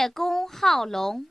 叶公好龙。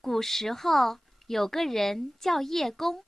古时候有个人叫叶公，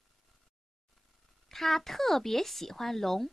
他特别喜欢龙。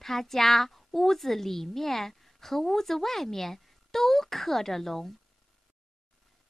他家屋子里面和屋子外面都刻着龙，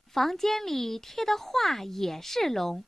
房间里贴的画也是龙，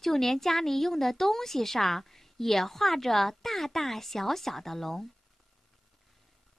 就连家里用的东西上也画着大大小小的龙。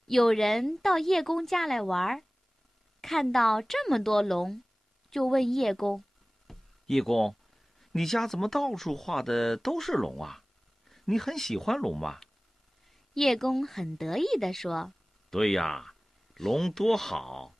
有人到叶公家来玩，看到这么多龙，就问叶公：“叶公，你家怎么到处画的都是龙啊？你很喜欢龙吗？”叶公很得意地说：“对呀，龙多好，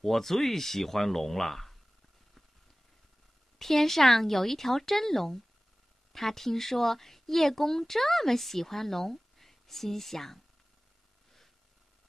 我最喜欢龙了。”天上有一条真龙，他听说叶公这么喜欢龙，心想：“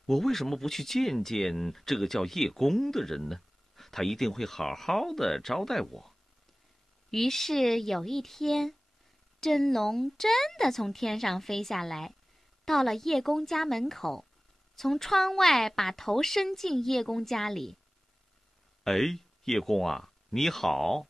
我为什么不去见见这个叫叶公的人呢？他一定会好好的招待我。”于是有一天，真龙真的从天上飞下来。到了叶公家门口，从窗外把头伸进叶公家里。哎，叶公啊，你好，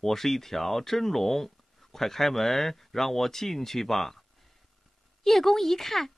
我是一条真龙，快开门让我进去吧。叶公一看，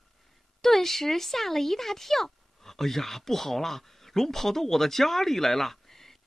顿时吓了一大跳。哎呀，不好啦，龙跑到我的家里来了！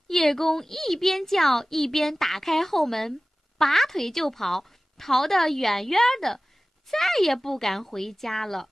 叶公一边叫一边打开后门，拔腿就跑，逃得远远的。再也不敢回家了。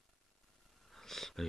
哎，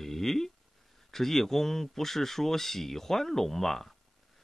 这叶公不是说喜欢龙吗？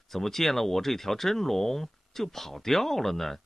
怎么见了我这条真龙就跑掉了呢？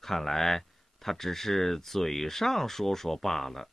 看来他只是嘴上说说罢了。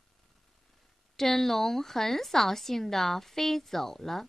真龙很扫兴的飞走了。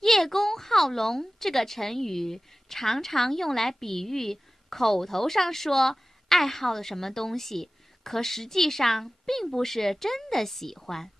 叶公好龙这个成语常常用来比喻口头上说爱好的什么东西，可实际上并不是真的喜欢。